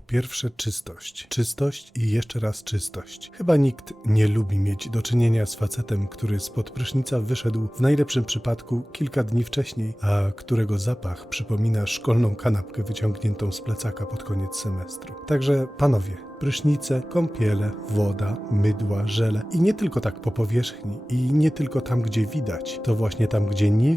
pierwsze czystość. Czystość i jeszcze raz czystość. Chyba nikt nie lubi mieć do czynienia z facetem, który spod prysznica wyszedł w najlepszym przypadku kilka dni wcześniej, a którego zapach przypomina szkolną kanapkę wyciągniętą z plecaka pod koniec semestru. Także panowie, prysznice, kąpiele, woda, mydła, żele i nie tylko tak po powierzchni i nie tylko tam, gdzie widać, to właśnie tam, gdzie nie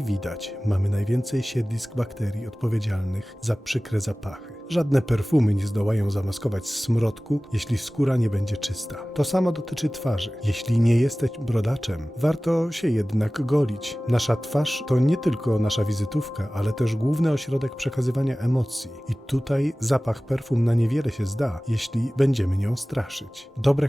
widać, mamy najwięcej siedlisk bakterii odpowiedzialnych za przykre zapachy. Żadne perfumy nie zdołają zamaskować smrodku, jeśli skóra nie będzie czysta. To samo dotyczy twarzy. Jeśli nie jesteś brodaczem, warto się jednak golić. Nasza twarz to nie tylko nasza wizytówka, ale też główny ośrodek przekazywania emocji. I tutaj zapach perfum na niewiele się zda, jeśli będziemy nią straszyć. Dobre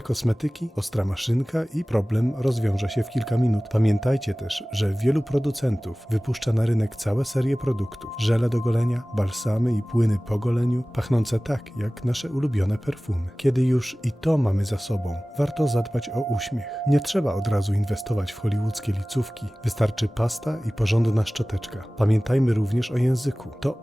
kosmetyki, ostra maszynka i problem rozwiąże się w kilka minut. Pamiętajcie też, że wielu producentów wypuszcza na rynek całe serie produktów. Żele do golenia, balsamy i płyny po goleniu, pachnące tak jak nasze ulubione perfumy. Kiedy już i to mamy za sobą, warto zadbać o uśmiech. Nie trzeba od razu inwestować w hollywoodzkie licówki. Wystarczy pasta i porządna szczoteczka. Pamiętajmy również o języku. To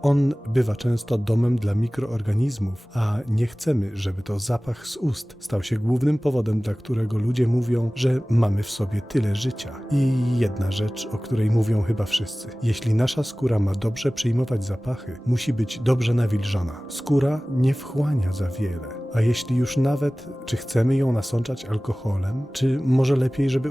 on bywa często domem dla mikroorganizmów, a nie chcemy, żeby to zapach z ust stał się głównym powodem, dla którego ludzie mówią, że mamy w sobie tyle życia. I jedna rzecz, o której mówią chyba wszyscy. Jeśli nasza skóra ma dobrze przyjmować zapachy, musi być dobrze nawilżona. Skóra nie wchłania za wiele. A jeśli już nawet, czy chcemy ją nasączać alkoholem, czy może lepiej, żeby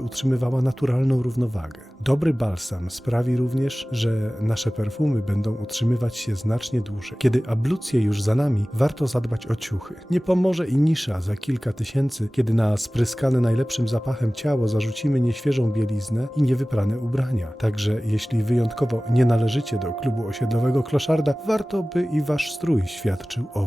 utrzymywała naturalną równowagę? Dobry balsam sprawi również, że nasze perfumy będą utrzymywać się znacznie dłużej. Kiedy ablucje już za nami, warto zadbać o ciuchy. Nie pomoże i nisza za kilka tysięcy, kiedy na spryskane najlepszym zapachem ciało zarzucimy nieświeżą bieliznę i niewyprane ubrania. Także jeśli wyjątkowo nie należycie do klubu osiedlowego kloszarda, warto by i wasz strój świadczył o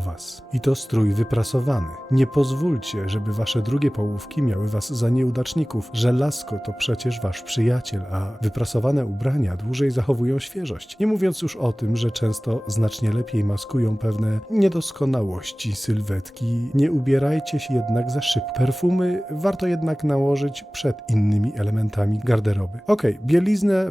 was. I to strój wyprasowany. Nie pozwólcie, żeby wasze drugie połówki miały was za nieudaczników. Żelazko to przecież wasz przyjaciel, a wyprasowane ubrania dłużej zachowują świeżość. Nie mówiąc już o tym, że często znacznie lepiej maskują pewne niedoskonałości sylwetki. Nie ubierajcie się jednak za szybko. Perfumy warto jednak nałożyć przed innymi elementami garderoby. Okej, bieliznę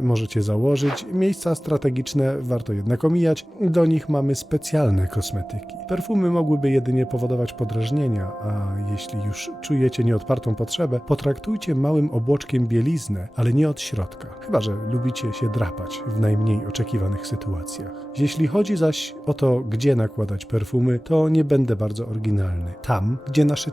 możecie założyć, miejsca strategiczne warto jednak omijać. Do nich mamy specjalne kosmetyki. Perfumy mogłyby jedynie powodować podrażnienia, a jeśli już czujecie nieodpartą potrzebę, potraktujcie małym obłoczkiem bieliznę, ale nie od środka. Chyba, że lubicie się drapać w najmniej oczekiwanych sytuacjach. Jeśli chodzi zaś o to, gdzie nakładać perfumy, to nie będę bardzo oryginalny. Tam, gdzie nasze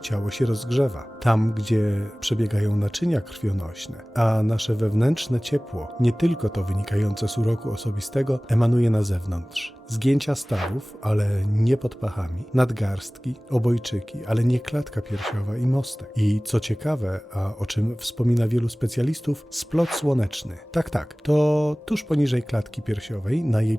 ciało się rozgrzewa, tam, gdzie przebiegają naczynia krwionośne, a nasze wewnętrzne ciepło, nie tylko to wynikające z uroku osobistego, emanuje na zewnątrz. Zgięcia stawów, ale nie pod pachami, nadgarstki, obojczyki, ale nie klatka piersiowa i mostek. I co ciekawe, a o czym wspomina wielu specjalistów, splot słoneczny. Tak, tak, to tuż poniżej klatki piersiowej, na jej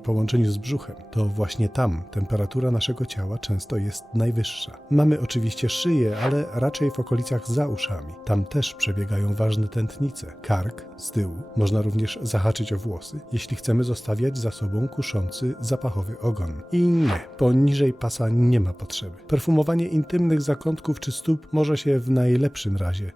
połączeniu z brzuchem. To właśnie tam temperatura naszego ciała często jest najwyższa. Mamy oczywiście szyję, ale raczej w okolicach za uszami. Tam też przebiegają ważne tętnice. Kark z tyłu. Można również zahaczyć o włosy, jeśli chcemy zostawiać za sobą kuszący zapachowy ogon. I nie, poniżej pasa nie ma potrzeby. Perfumowanie intymnych zakątków czy stóp może się w najlepszym razie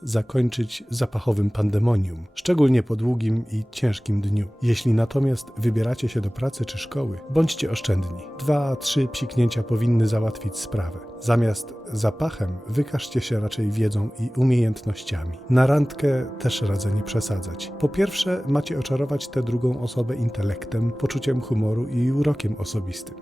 zakończyć zapachowym pandemonium, szczególnie po długim i ciężkim dniu. Jeśli natomiast wybieracie się do pracy czy szkoły, bądźcie oszczędni. Dwa, trzy psiknięcia powinny załatwić sprawę. Zamiast zapachem wykażcie się raczej wiedzą i umiejętnościami. Na randkę też radzę nie przesadzać. Po pierwsze, macie oczarować tę drugą osobę intelektem, poczuciem humoru i urokiem osobistym.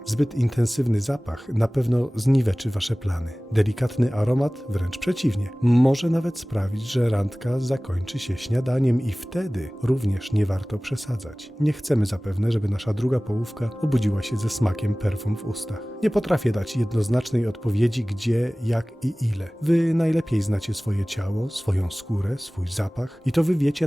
Zbyt intensywny zapach na pewno zniweczy wasze plany. Delikatny aromat, wręcz przeciwnie, może nawet sprawić, że randka zakończy się śniadaniem i wtedy również nie warto przesadzać. Nie chcemy zapewne, żeby nasza druga połówka obudziła się ze smakiem perfum w ustach. Nie potrafię dać jednoznacznej odpowiedzi, gdzie, jak i ile. Wy najlepiej znacie swoje ciało, swoją skórę, swój zapach i to wy wiecie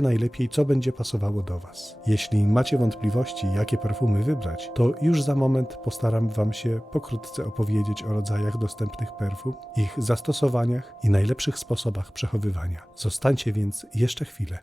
najlepiej, co będzie pasowało do was. Jeśli macie wątpliwości, jakie perfumy wybrać, to już za moment postaram wam się pokrótce opowiedzieć o rodzajach dostępnych perfum, ich zastosowaniach i najlepszych sposobach przechowywania. Zostańcie więc jeszcze chwilę.